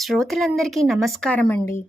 శ్రోతలందరికీ నమస్కారం అండి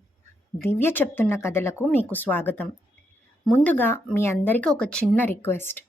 దివ్య చెప్తున్న కథలకు మీకు స్వాగతం. ముందుగా మీ అందరికీ ఒక చిన్న రిక్వెస్ట్.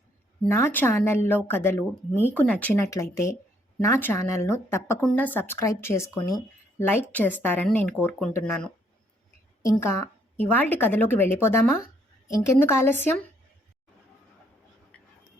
నా ఛానల్లో కథలు మీకు నచ్చినట్లయితే నా ఛానల్ను తప్పకుండా సబ్స్క్రైబ్ చేసుకొని లైక్ చేస్తారని నేను కోరుకుంటున్నాను. ఇంకా ఇవాళ కథలోకి వెళ్ళిపోదామా? ఇంకెందుకు ఆలస్యం?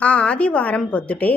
ఆ ఆదివారం పొద్దుటే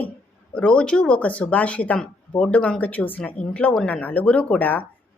రోజూ ఒక సుభాషితం బోర్డు వంక చూసిన ఇంట్లో ఉన్న నలుగురు కూడా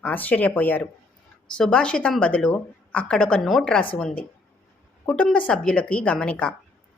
ఆశ్చర్యపోయారు. సుభాషితం బదులు అక్కడొక నోట్ రాసి ఉంది. కుటుంబ సభ్యులకి గమనిక.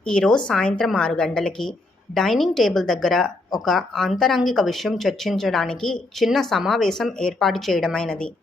ఈరోజు సాయంత్రం ఆరు గంటలకి డైనింగ్ టేబుల్ దగ్గర ఒక ఆంతరంగిక విషయం చర్చించడానికి చిన్న సమావేశం ఏర్పాటు చేయడమైనది.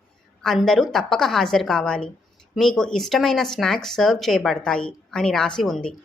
అందరూ తప్పక హాజరు కావాలి. మీకు ఇష్టమైన స్నాక్స్ సర్వ్ చేయబడతాయి అని రాసి ఉంది.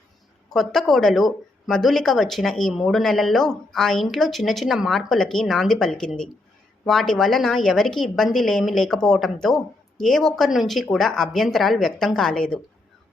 కొత్త కోడలు మధులిక వచ్చిన ఈ మూడు నెలల్లో ఆ ఇంట్లో చిన్న చిన్న మార్పులకి నాంది పలికింది. వాటి వలన ఎవరికి ఇబ్బందిలేమి లేకపోవటంతో ఏ ఒక్కరి నుంచి కూడా అభ్యంతరాలు వ్యక్తం కాలేదు.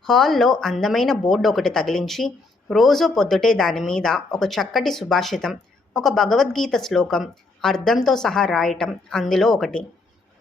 హాల్లో అందమైన బోర్డు ఒకటి తగిలించి రోజు పొద్దుటే దాని మీద ఒక చక్కటి సుభాషితం ఒక భగవద్గీత శ్లోకం అర్థంతో సహా రాయటం అందులో ఒకటి.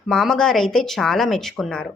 మామగారైతే చాలా మెచ్చుకున్నారు.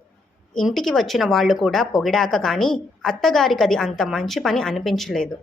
ఇంటికి వచ్చిన వాళ్ళు కూడా పొగిడాక కానీ అత్తగారికి అది అంత మంచి పని అనిపించలేదు.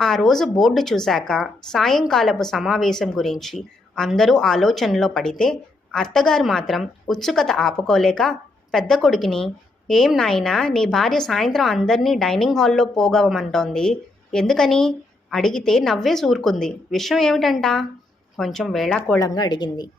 ఆ రోజు బోర్డు చూశాక సాయంకాలపు సమావేశం గురించి అందరూ ఆలోచనలో పడితే అత్తగారు మాత్రం ఉత్సుకత ఆపుకోలేక పెద్ద కొడుకుని ఏం నాయనా నీ భార్య సాయంత్రం అందరినీ డైనింగ్ హాల్లో పోగవమంటోంది. ఎందుకని? అడిగితే నవ్వే సూరుకుంది. విషయం ఏమిటంట? కొంచెం వేళాకోళంగా అడిగింది.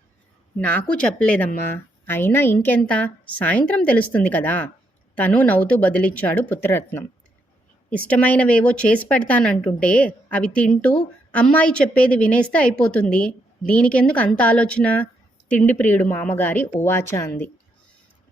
నాకు చెప్పలేదమ్మా. అయినా ఇంకెంత? సాయంత్రం తెలుస్తుంది కదా. తను నవ్వుతూ బదులిచ్చాడు పుత్రరత్నం. ఇష్టమైనవేవో చేసి పెడతానంటుంటే అవి తింటూ అమ్మాయి చెప్పేది వినేస్తే అయిపోతుంది. దీనికెందుకు అంత ఆలోచన? తిండి ప్రియుడు మామగారి ఓవాచ అంది.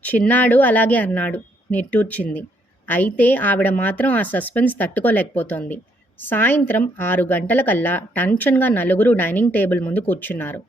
చిన్నాడు అలాగే అన్నాడు. నిట్టూర్చింది. అయితే ఆవిడ మాత్రం ఆ సస్పెన్స్ తట్టుకోలేకపోతోంది. సాయంత్రం ఆరు గంటలకల్లా టెన్షన్గా నలుగురు డైనింగ్ టేబుల్ ముందు కూర్చున్నారు.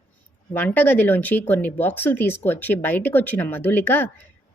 వంటగదిలోంచి కొన్ని బాక్సులు తీసుకువచ్చి బయటకొచ్చిన మధులిక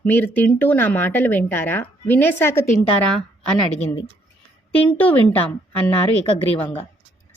మీరు తింటూ నా మాటలు వింటారా? వినేశాక తింటారా? అని అడిగింది. తింటూ వింటాం అన్నారు ఏకగ్రీవంగా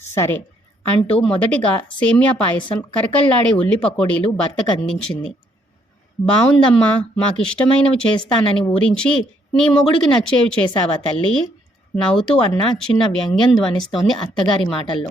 సరే అంటూ మొదటిగా సేమియా పాయసం కరకల్లాడే ఉల్లి పకోడీలు భర్తకు అందించింది. బావుందమ్మా మాకిష్టమైనవి చేస్తానని ఊరించి నీ మొగుడికి నచ్చేవి చేశావా తల్లి? నవ్వుతూ అన్న చిన్న వ్యంగ్యం ధ్వనిస్తోంది అత్తగారి మాటల్లో.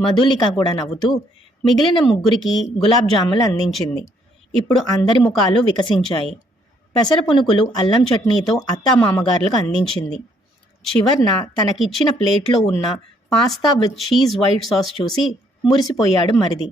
మధులిక కూడా నవ్వుతూ మిగిలిన ముగ్గురికి గులాబ్ జాములు అందించింది. ఇప్పుడు అందరి ముఖాలు వికసించాయి. పెసర పునుకులు అల్లం చట్నీతో అత్తా మామగారులకు అందించింది. చివర్న తనకిచ్చిన ప్లేట్లో ఉన్న pasta with cheese white sauce చూసి మురిసిపోయాడు మరిది.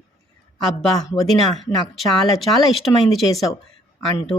అబ్బా వదినా నాకు చాలా చాలా ఇష్టమైంది చేసావు అంటూ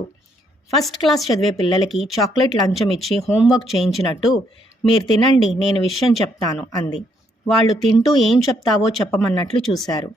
ఫస్ట్ క్లాస్ చదివే పిల్లలకి చాక్లెట్ లంచం ఇచ్చి హోంవర్క్ చేయించినట్టు మీరు తినండి నేను విషయం చెప్తాను అంది. వాళ్ళు తింటూ ఏం చెప్తావో చెప్పమన్నట్లు చూశారు.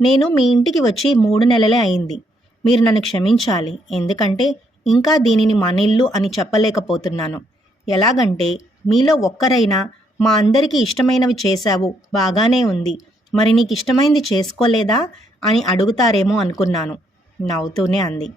నేను మీ ఇంటికి వచ్చి మూడు నెలలే అయింది. మీరు నన్ను క్షమించాలి. ఎందుకంటే ఇంకా దీనిని మనిల్లు అని చెప్పలేకపోతున్నాను. ఎలాగంటే మీలో ఒక్కరైనా మా అందరికీ ఇష్టమైనవి చేశావు. బాగానే ఉంది. మరి నీకు ఇష్టమైంది చేసుకోలేదా? అని అడుగుతారేమో అనుకున్నాను. నవ్వుతూనే అంది.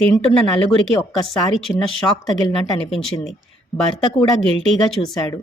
తింటున్న నలుగురికి ఒక్కసారి చిన్న షాక్ తగిలినట్టు అనిపించింది. భర్త కూడా గిల్టీగా చూశాడు.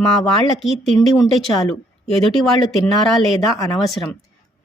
మా వాళ్ళకి తిండి ఉంటే చాలు. ఎదుటి వాళ్ళు తిన్నారా లేదా అనవసరం.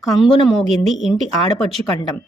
కంగున మోగింది ఇంటి ఆడపడుచు కంఠం.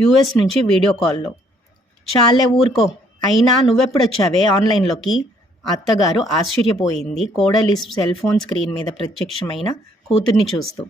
యూఎస్ నుంచి వీడియో కాల్లో. చాలే ఊరుకో. అయినా నువ్వెప్పుడొచ్చావే ఆన్లైన్లోకి? అత్తగారు ఆశ్చర్యపోయింది. కోడలి సెల్ ఫోన్ స్క్రీన్ మీద ప్రత్యక్షమైన కూతుర్ని చూస్తూ.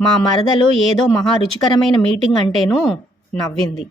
మా మరదలు ఏదో మహా రుచికరమైన మీటింగ్ అంటేను నవ్వింది.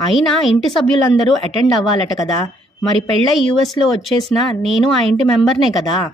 అయినా ఇంటి సభ్యులందరూ అటెండ్ అవ్వాలట కదా. మరి పెళ్ళై యూఎస్లో వచ్చేసిన నేను ఆ ఇంటి మెంబర్నే కదా.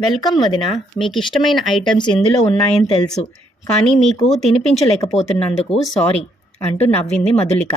వెల్కమ్ వదిన. మీకు ఇష్టమైన ఐటమ్స్ ఇందులో ఉన్నాయని తెలుసు. కానీ మీకు తినిపించలేకపోతున్నందుకు సారీ అంటూ నవ్వింది మధులిక.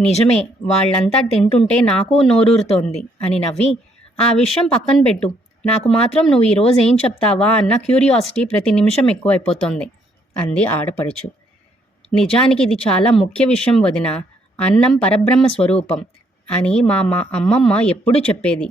నిజమే వాళ్ళంతా తింటుంటే నాకు నోరూరుతోంది అని నవ్వి ఆ విషయం పక్కన పెట్టు. నాకు మాత్రం నువ్వు ఈరోజు ఏం చెప్తావా అన్న క్యూరియాసిటీ ప్రతి నిమిషం ఎక్కువైపోతుంది అంది ఆడపడుచు. నిజానికి ఇది చాలా ముఖ్య విషయం వదిన అన్నం పరబ్రహ్మ స్వరూపం అని మా మా అమ్మమ్మ ఎప్పుడు చెప్పేది.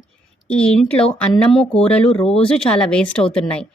ఈ ఇంట్లో అన్నము కూరలు రోజు చాలా వేస్ట్ అవుతున్నాయి.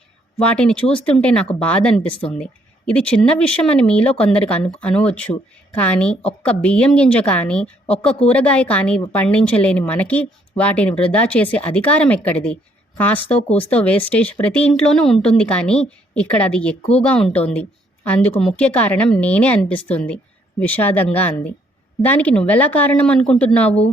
వాటిని చూస్తుంటే నాకు బాధ అనిపిస్తుంది. ఇది చిన్న విషయం అని మీలో కొందరికి అను అనవచ్చు. కానీ ఒక్క బియ్యం గింజ కానీ ఒక్క కూరగాయ కానీ పండించలేని మనకి వాటిని వృధా చేసే అధికారం ఎక్కడిది? కాస్తో కూస్తో వేస్టేజ్ ప్రతి ఇంట్లోనూ ఉంటుంది కానీ ఇక్కడ అది ఎక్కువగా ఉంటుంది. అందుకు ముఖ్య కారణం నేనే అనిపిస్తుంది. విషాదంగా అంది. దానికి నువ్వెలా కారణం అనుకుంటున్నావు?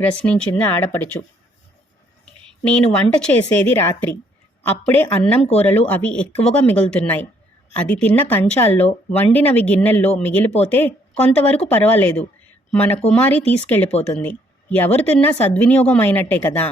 ప్రశ్నించింది ఆడపడుచు. నేను వంట చేసేది రాత్రి. అప్పుడే అన్నం కూరలు అవి ఎక్కువగా మిగులుతున్నాయి. అది తిన్న కంచాల్లో వండినవి గిన్నెల్లో మిగిలిపోతే కొంతవరకు పర్వాలేదు. మన కుమారి తీసుకెళ్ళిపోతుంది. ఎవరు తిన్నా సద్వినియోగం అయినట్టే కదా.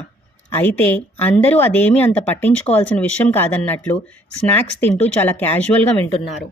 అయితే అందరూ అదేమీ అంత పట్టించుకోవాల్సిన విషయం కాదన్నట్లు స్నాక్స్ తింటూ చాలా క్యాజువల్గా వింటున్నారు.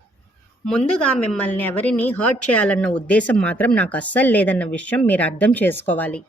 ముందుగా మిమ్మల్ని ఎవరిని హర్ట్ చేయాలన్న ఉద్దేశం మాత్రం నాకు అస్సలు లేదన్న విషయం మీరు అర్థం చేసుకోవాలి.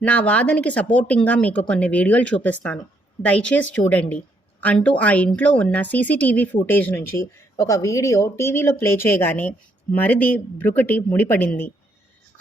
నా వాదనకి సపోర్టింగ్గా మీకు కొన్ని వీడియోలు చూపిస్తాను. దయచేసి చూడండి అంటూ ఆ ఇంట్లో ఉన్న సీసీటీవీ ఫుటేజ్ నుంచి ఒక వీడియో టీవీలో ప్లే చేయగానే మరిది బ్రుకటి ముడిపడింది.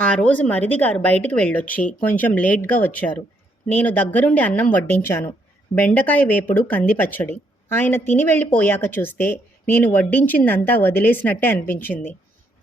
ఆ రోజు మరిది గారు బయటికి వెళ్ళొచ్చి కొంచెం లేట్గా వచ్చారు. నేను దగ్గరుండి అన్నం వడ్డించాను. బెండకాయ వేపుడు కంది పచ్చడి. ఆయన తిని వెళ్ళిపోయాక చూస్తే నేను వడ్డించిందంతా వదిలేసినట్టే అనిపించింది.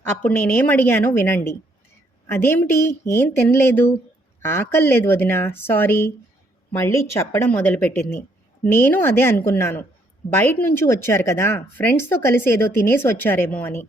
అప్పుడు నేనేం అడిగానో వినండి. అదేమిటి? ఏం తినలేదు? ఆకలి లేదు వదిన సారీ. మళ్ళీ చెప్పడం మొదలుపెట్టింది. నేను అదే అనుకున్నాను. బయట నుంచి వచ్చారు కదా ఫ్రెండ్స్తో కలిసి ఏదో తినేసి వచ్చారేమో అని.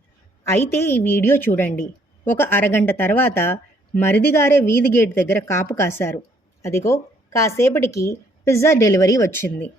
అయితే ఈ వీడియో చూడండి. ఒక అరగంట తర్వాత మరిదిగారే వీధి గేట్ దగ్గర కాపు కాశారు. అదిగో కాసేపటికి పిజ్జా డెలివరీ వచ్చింది.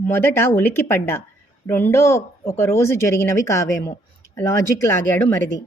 మొదట ఉలిక్కిపడ్డా రెండో ఒక రోజు జరిగినవి కావేమో. లాజిక్ లాగాడు మరిది.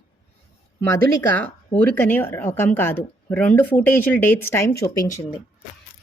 మధులిక ఊరికనే రకం కాదు. రెండు ఫుటేజీల డేట్స్ టైం చూపించింది.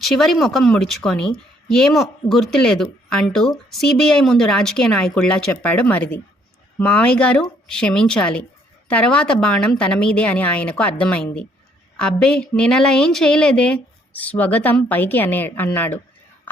చివరి ముఖం ముడుచుకొని ఏమో గుర్తులేదు అంటూ సిబిఐ ముందు రాజకీయ నాయకుల్లా చెప్పాడు మరిది. మావయ్య గారు క్షమించాలి. తర్వాత బాణం తన మీదే అని ఆయనకు అర్థమైంది. అబ్బే నేను అలా ఏం చేయలేదే? స్వగతం పైకి అనే అన్నాడు.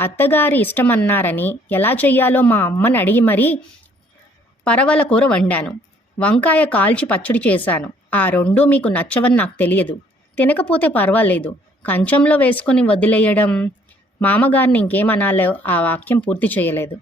అత్తగారి ఇష్టమన్నారని ఎలా చెయ్యాలో మా అమ్మని అడిగి మరీ పరవల కూర వండాను. వంకాయ కాల్చి పచ్చడి చేశాను. ఆ రెండూ మీకు నచ్చవని నాకు తెలియదు. తినకపోతే పర్వాలేదు. కంచంలో వేసుకొని వదిలేయడం? మామగారిని ఇంకేమనాలో ఆ వాక్యం పూర్తి చేయలేదు.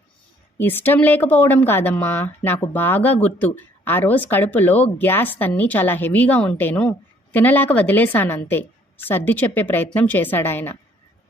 ఇష్టం లేకపోవడం కాదమ్మా. నాకు బాగా గుర్తు. ఆ రోజు కడుపులో గ్యాస్ తన్ని చాలా హెవీగా ఉంటేను తినలేక వదిలేశానంతే. సర్ది చెప్పే ప్రయత్నం చేశాడాయన.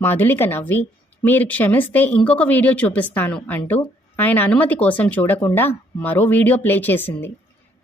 మధులిక నవ్వి మీరు క్షమిస్తే ఇంకొక వీడియో చూపిస్తాను అంటూ ఆయన అనుమతి కోసం చూడకుండా మరో వీడియో ప్లే చేసింది.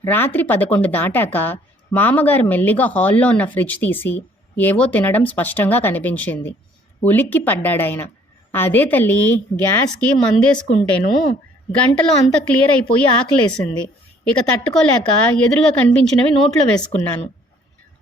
రాత్రి పదకొండు దాటాక మామగారు మెల్లిగా హాల్లో ఉన్న ఫ్రిడ్జ్ తీసి ఏవో తినడం స్పష్టంగా కనిపించింది. ఉలిక్కి పడ్డాడాయన. అదే తల్లి గ్యాస్కి మందేసుకుంటేను గంటలో అంతా క్లియర్ అయిపోయి ఆకలేసింది. ఇక తట్టుకోలేక ఎదురుగా కనిపించినవి నోట్లో వేసుకున్నాను.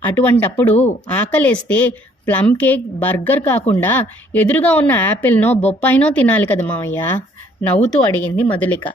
అటువంటప్పుడు ఆకలేస్తే ప్లమ్ కేక్ బర్గర్ కాకుండా ఎదురుగా ఉన్న యాపిల్నో బొప్పాయినో తినాలి కదా మావయ్య? నవ్వుతూ అడిగింది మధులిక.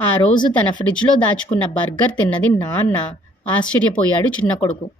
ఆ రోజు తన ఫ్రిడ్జ్లో దాచుకున్న బర్గర్ తిన్నది నాన్న. ఆశ్చర్యపోయాడు చిన్న కొడుకు.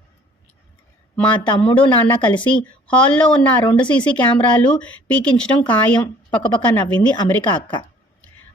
మా తమ్ముడు నాన్న కలిసి హాల్లో ఉన్న రెండు సీసీ కెమెరాలు పీకించడం ఖాయం. పక్కపక్క నవ్వింది అమెరికా అక్క.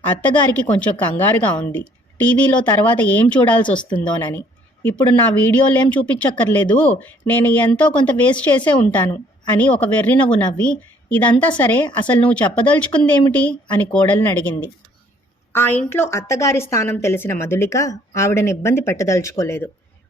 అత్తగారికి కొంచెం కంగారుగా ఉంది. టీవీలో తర్వాత ఏం చూడాల్సి వస్తుందోనని. ఇప్పుడు నా వీడియోలు ఏం చూపించక్కర్లేదు. నేను ఎంతో కొంత వేస్ట్ చేసే ఉంటాను అని ఒక వెర్రి నవ్వు నవ్వి ఇదంతా సరే అసలు నువ్వు చెప్పదలుచుకుందేమిటి? అని కోడల్ని అడిగింది. ఆ ఇంట్లో అత్తగారి స్థానం తెలిసిన మధులిక ఆవిడని ఇబ్బంది పెట్టదలుచుకోలేదు.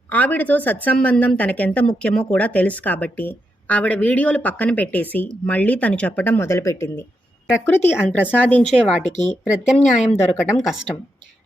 ఆవిడతో సత్సంబంధం తనకెంత ముఖ్యమో కూడా తెలుసు కాబట్టి ఆవిడ వీడియోలు పక్కన పెట్టేసి మళ్ళీ తను చెప్పడం మొదలుపెట్టింది. ప్రకృతి ప్రసాదించే వాటికి ప్రత్యామ్నాయం దొరకటం కష్టం.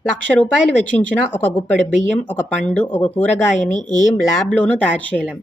లక్ష రూపాయలు వెచ్చించిన ఒక గుప్పెడు బియ్యం ఒక పండు ఒక కూరగాయని ఏం ల్యాబ్లోనూ తయారు చేయలేం.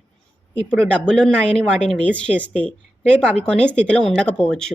ఇప్పుడు డబ్బులున్నాయని వాటిని వేస్ట్ చేస్తే రేపు అవి కొనే స్థితిలో ఉండకపోవచ్చు.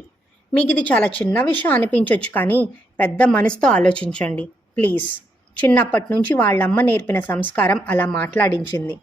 మీకు ఇది చాలా చిన్న విషయం అనిపించవచ్చు కానీ పెద్ద మనసుతో ఆలోచించండి. ప్లీజ్. చిన్నప్పటి నుంచి వాళ్ళమ్మ నేర్పిన సంస్కారం అలా మాట్లాడించింది.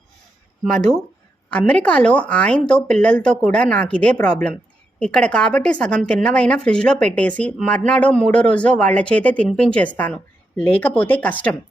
మధు అమెరికాలో ఆయనతో పిల్లలతో కూడా నాకు ఇదే ప్రాబ్లం. ఇక్కడ కాబట్టి సగం తిన్నవైనా ఫ్రిడ్జ్లో పెట్టేసి మర్నాడో మూడో రోజో వాళ్ళ చేతే తినిపించేస్తాను. లేకపోతే కష్టం.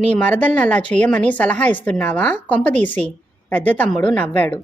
నీ మరదల్ని అలా చేయమని సలహా ఇస్తున్నావా? కొంపదీసి పెద్ద తమ్ముడు నవ్వాడు.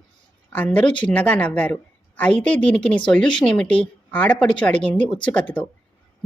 అందరూ చిన్నగా నవ్వారు. అయితే దీనికి నీ సొల్యూషన్ ఏమిటి? ఆడపడుచు అడిగింది ఉత్సుకతతో.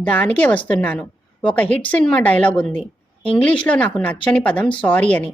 దానికే వస్తున్నాను. ఒక హిట్ సినిమా డైలాగ్ ఉంది ఇంగ్లీష్లో నాకు నచ్చని పదం సారీ అని.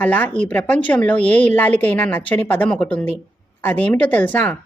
అలా ఈ ప్రపంచంలో ఏ ఇల్లాలికైనా నచ్చని పదం ఒకటి ఉంది అదేమిటో తెలుసా?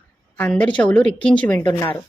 అందరి చెవులు రిక్కించి వింటున్నారు.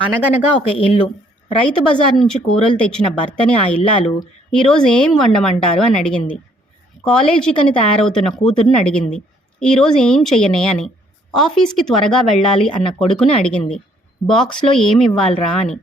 అనగనగా ఒక ఇల్లు. రైతు బజార్ నుంచి కూరలు తెచ్చిన భర్తని ఆ ఇల్లాలు ఈరోజు ఏం వండమంటారు అని అడిగింది. కాలేజీకని తయారవుతున్న కూతురుని అడిగింది. ఈరోజు ఏం చెయ్యనే అని. ఆఫీస్కి త్వరగా వెళ్ళాలి అన్న కొడుకుని అడిగింది. బాక్స్లో ఏమి ఇవ్వాలరా అని.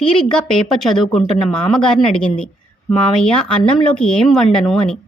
తీరిగ్గా పేపర్ చదువుకుంటున్న మామగారిని అడిగింది. మావయ్య అన్నంలోకి ఏం వండను అని.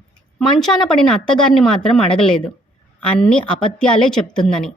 మంచాన పడిన అత్తగారిని మాత్రం అడగలేదు. అన్ని అపత్యాలే చెప్తుందని.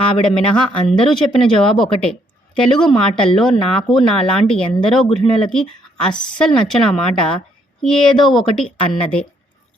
ఆవిడ మినహా అందరూ చెప్పిన జవాబు ఒకటే. తెలుగు మాటల్లో నాకు నాలాంటి ఎందరో గృహిణులకి అస్సలు నచ్చిన మాట ఏదో ఒకటి అన్నదే.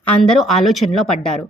అందరూ ఆలోచనలో పడ్డారు.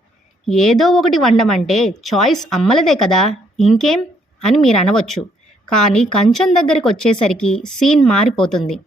ఏదో ఒకటి వండమంటే చాయిస్ అమ్మలదే కదా ఇంకేం అని మీరు అనవచ్చు. కానీ కంచం దగ్గరికి వచ్చేసరికి సీన్ మారిపోతుంది.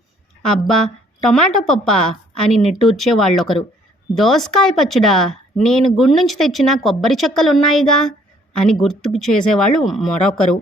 అబ్బా టొమాటో పప్పా అని నిట్టూర్చే వాళ్ళొకరు. దోసకాయ పచ్చడా నేను గుడి నుంచి తెచ్చిన కొబ్బరి చెక్కలున్నాయిగా అని గుర్తుకు చేసేవాళ్ళు మరొకరు.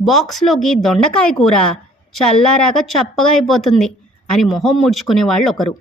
బాక్స్లోకి దొండకాయ కూర చల్లారాక చప్పగా అయిపోతుంది అని మొహం ముడుచుకునే వాళ్ళు ఒకరు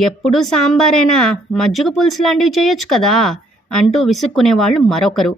ఎప్పుడూ సాంబారైనా? మజ్జిగ పులుసు లాంటివి చేయొచ్చు కదా? అంటూ విసుక్కునేవాళ్ళు మరొకరు.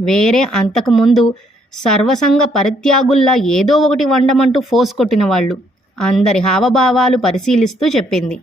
వేరే అంతకుముందు సర్వసంగ పరిత్యాగుల్లా ఏదో ఒకటి వండమంటూ ఫోర్స్ కొట్టిన వాళ్ళు. అందరి హావభావాలు పరిశీలిస్తూ చెప్పింది.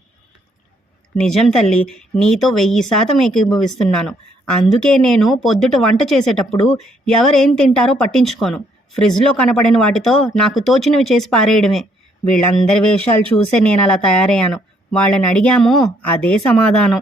నిజం తల్లి నీతో వెయ్యి శాతం ఏకీభవిస్తున్నాను. అందుకే నేను పొద్దుట వంట చేసేటప్పుడు ఎవరేం తింటారో పట్టించుకోను. ఫ్రిడ్జ్లో కనపడిన వాటితో నాకు తోచినవి చేసి పారేయడమే. వీళ్ళందరి వేషాలు చూసే నేను అలా తయారయ్యాను. వాళ్ళని అడిగామో అదే సమాధానం.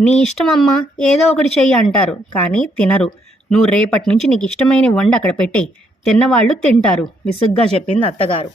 నీ ఇష్టం అమ్మా ఏదో ఒకటి చెయ్యి అంటారు కానీ తినరు. నువ్వు రేపటి నుంచి నీకు ఇష్టమైన వండి అక్కడ పెట్టేయి. తిన్నవాళ్ళు తింటారు విసుగ్గా చెప్పింది అత్తగారు.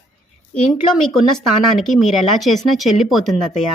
ఇంట్లో మీకున్న స్థానానికి మీరు ఎలా చేసినా చెల్లిపోతుంది అత్తయ్య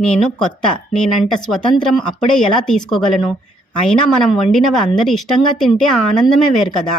నేను కొత్త నేనంట స్వతంత్రం అప్పుడే ఎలా తీసుకోగలను? అయినా మనం వండినవి అందరు ఇష్టంగా తింటే ఆనందమే వేరు కదా.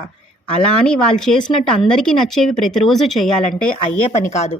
అలా అని వాళ్ళు చేసినట్టు అందరికీ నచ్చేవి ప్రతిరోజు చేయాలంటే అయ్యే పని కాదు.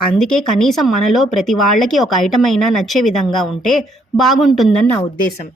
అందుకే కనీసం మనలో ప్రతి వాళ్ళకి ఒక ఐటమ్ అయినా నచ్చే విధంగా ఉంటే బాగుంటుందని నా ఉద్దేశం.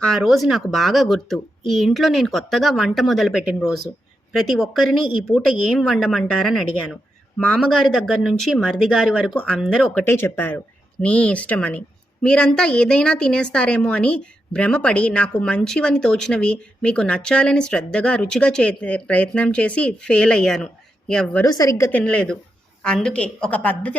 ఆ రోజు నాకు బాగా గుర్తు. ఈ ఇంట్లో నేను కొత్తగా వంట మొదలుపెట్టిన రోజు. ప్రతి ఒక్కరిని ఈ పూట ఏం వండమంటారని అడిగాను. మామగారి దగ్గర నుంచి మరిదిగారి వరకు అందరూ ఒకటే చెప్పారు నీ ఇష్టమని. మీరంతా ఏదైనా తినేస్తారేమో అని భ్రమపడి నాకు మంచివని తోచినవి మీకు నచ్చాలని శ్రద్ధగా రుచిగా చే ప్రయత్నం చేసి ఫెయిల్ అయ్యాను. ఎవ్వరూ సరిగ్గా తినలేదు. అందుకే ఒక పద్ధతి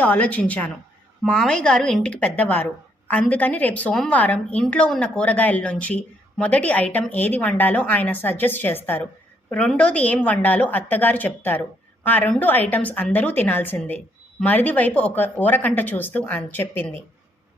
ఆలోచించాను. మామయ్య గారు ఇంటికి పెద్దవారు. అందుకని రేపు సోమవారం ఇంట్లో ఉన్న కూరగాయల నుంచి మొదటి ఐటెం ఏది వండాలో ఆయన సజెస్ట్ చేస్తారు. రెండోది ఏం వండాలో అత్తగారు చెప్తారు. ఆ రెండు ఐటమ్స్ అందరూ తినాల్సిందే. మరిది వైపు ఒక ఊరకంట చూస్తూ అని చెప్పింది.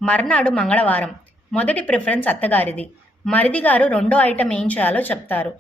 మర్నాడు మంగళవారం. మొదటి ప్రిఫరెన్స్ అత్తగారిది. మరిది గారు రెండో ఐటెం ఏం చేయాలో చెప్తారు.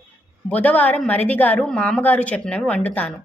బుధవారం మరిది గారు మామగారు చెప్పినవి వండుతాను.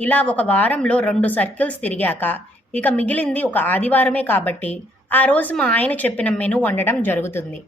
ఇలా ఒక వారంలో రెండు సర్కిల్స్ తిరిగాక ఇక మిగిలింది ఒక ఆదివారమే కాబట్టి ఆ రోజు మా ఆయన చెప్పిన మెను వండడం జరుగుతుంది.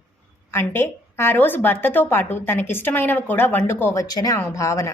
అంటే ఆ రోజు భర్తతో పాటు తనకిష్టమైనవి కూడా వండుకోవచ్చని ఆమె భావన.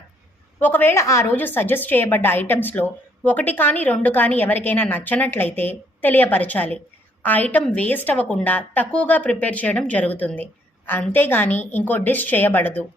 ఒకవేళ ఆ రోజు సజెస్ట్ చేయబడ్డ ఐటమ్స్లో ఒకటి కానీ రెండు కానీ ఎవరికైనా నచ్చనట్లయితే తెలియపరచాలి. ఆ ఐటెం వేస్ట్ అవ్వకుండా తక్కువగా ప్రిపేర్ చేయడం జరుగుతుంది. అంతేగాని ఇంకో డిష్ చేయబడదు.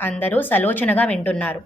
అందరూ సలోచనగా వింటున్నారు.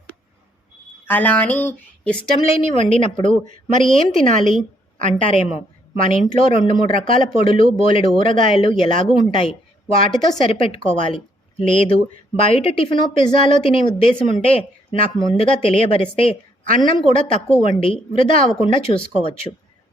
అలా అని ఇష్టం లేని వండినప్పుడు మరి ఏం తినాలి? అంటారేమో. మన ఇంట్లో రెండు మూడు రకాల పొడులు బోలెడు ఊరగాయలు ఎలాగూ ఉంటాయి. వాటితో సరిపెట్టుకోవాలి. లేదు. బయట టిఫినో పిజ్జాలో తినే ఉద్దేశం ఉంటే నాకు ముందుగా తెలియబరిస్తే అన్నం కూడా తక్కువ వండి వృధా అవ్వకుండా చూసుకోవచ్చు.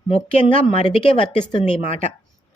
ముఖ్యంగా మరిదికే వర్తిస్తుంది ఈ మాట.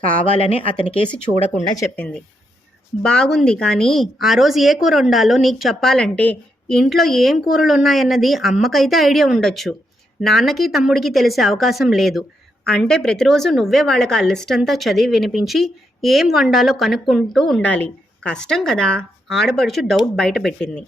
కావాలనే అతనికేసి చూడకుండా చెప్పింది. బాగుంది కానీ ఆ రోజు ఏ కూర ఉండాలో నీకు చెప్పాలంటే ఇంట్లో ఏం కూరలు ఉన్నాయన్నది అమ్మకైతే ఐడియా ఉండొచ్చు. నాన్నకి తమ్ముడికి తెలిసే అవకాశం లేదు. అంటే ప్రతిరోజు నువ్వే వాళ్ళకి ఆ లిస్ట్ అంతా చదివి వినిపించి ఏం వండాలో కనుక్కుంటూ ఉండాలి. కష్టం కదా? ఆడపడుచు డౌట్ బయట పెట్టింది.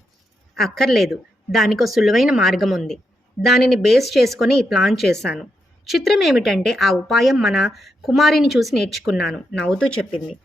అక్కర్లేదు దానికో సులువైన మార్గం ఉంది దానిని బేస్ చేసుకొని ఈ ప్లాన్ చేశాను. చిత్రం ఏమిటంటే ఆ ఉపాయం మన కుమారిని చూసి నేర్చుకున్నాను నవ్వుతూ చెప్పింది.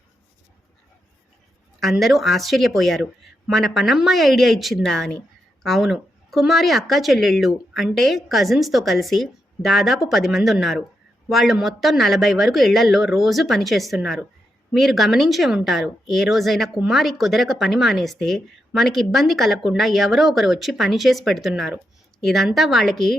అందరూ ఆశ్చర్యపోయారు. మన పనమ్మాయి ఐడియా ఇచ్చిందా అని. అవును కుమారి అక్క చెల్లెళ్ళు అంటే కజిన్స్తో కలిసి దాదాపు పది మంది ఉన్నారు వాళ్ళు మొత్తం నలభై వరకు ఇళ్ళల్లో రోజు పనిచేస్తున్నారు. మీరు గమనించే ఉంటారు. ఏ రోజైనా కుమారి కుదరక పని మానేస్తే మనకి ఇబ్బంది కలగకుండా ఎవరో ఒకరు వచ్చి పని చేసి పెడుతున్నారు. ఇదంతా వాళ్ళకి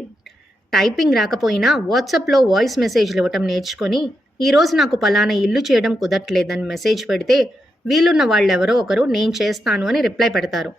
టైపింగ్ రాకపోయినా వాట్సాప్లో వాయిస్ మెసేజ్లు ఇవ్వటం నేర్చుకొని ఈరోజు నాకు పలానా ఇల్లు చేయడం కుదరట్లేదని మెసేజ్ పెడితే వీలున్న వాళ్ళెవరో ఒకరు నేను చేస్తాను అని రిప్లై పెడతారు.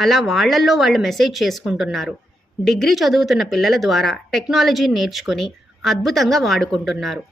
అలా వాళ్ళల్లో వాళ్ళు మెసేజ్ చేసుకుంటున్నారు. డిగ్రీ చదువుతున్న పిల్లల ద్వారా టెక్నాలజీ నేర్చుకొని అద్భుతంగా వాడుకుంటున్నారు.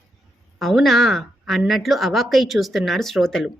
అవునా? అన్నట్లు అవాక్కై చూస్తున్నారు శ్రోతలు.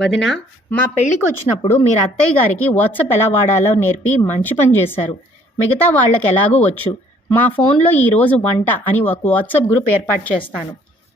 వదిన మా పెళ్ళికి వచ్చినప్పుడు మీరు అత్తయ్య గారికి వాట్సాప్ ఎలా వాడాలో నేర్పి మంచి పని చేశారు. మిగతా వాళ్ళకి ఎలాగూ వచ్చు. మా ఫోన్లో ఈరోజు వంట అని ఒక వాట్సాప్ గ్రూప్ ఏర్పాటు చేస్తాను.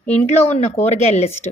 ఇంట్లో ఉన్న కూరగాయల లిస్ట్.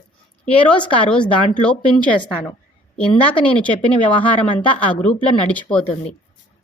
ఏ రోజుకి ఆ రోజు దాంట్లో పిన్ చేస్తాను. ఇందాక నేను చెప్పిన వ్యవహారం అంతా ఆ గ్రూప్లో నడిచిపోతుంది.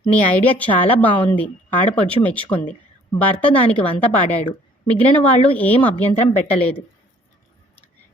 నీ ఐడియా చాలా బాగుంది ఆడపడుచు మెచ్చుకుంది. భర్త దానికి వంత పాడాడు. మిగిలిన వాళ్ళు ఏం అభ్యంతరం పెట్టలేదు.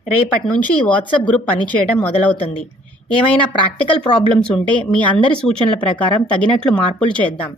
రేపటి నుంచి ఈ వాట్సాప్ గ్రూప్ పనిచేయడం మొదలవుతుంది. ఏమైనా ప్రాక్టికల్ ప్రాబ్లమ్స్ ఉంటే మీ అందరి సూచనల ప్రకారం తగినట్లు మార్పులు చేద్దాం.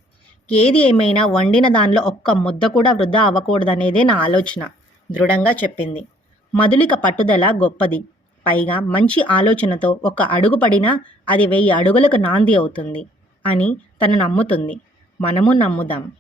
ఏది ఏమైనా వండిన దానిలో ఒక్క ముద్ద కూడా వృధా అవ్వకూడదనేదే నా ఆలోచన దృఢంగా చెప్పింది. మధులిక పట్టుదల గొప్పది. పైగా మంచి ఆలోచనతో ఒక అడుగు పడినా అది వెయ్యి అడుగులకు నాంది అవుతుంది అని తను నమ్ముతుంది. మనము నమ్ముదాం.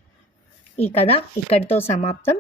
ఈ కథ ఇక్కడితో సమాప్తం.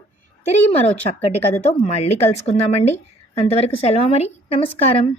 తిరిగి మరో చక్కటి కథతో మళ్ళీ కలుసుకుందామండి. అంతవరకు సెలవు మరి. నమస్కారం.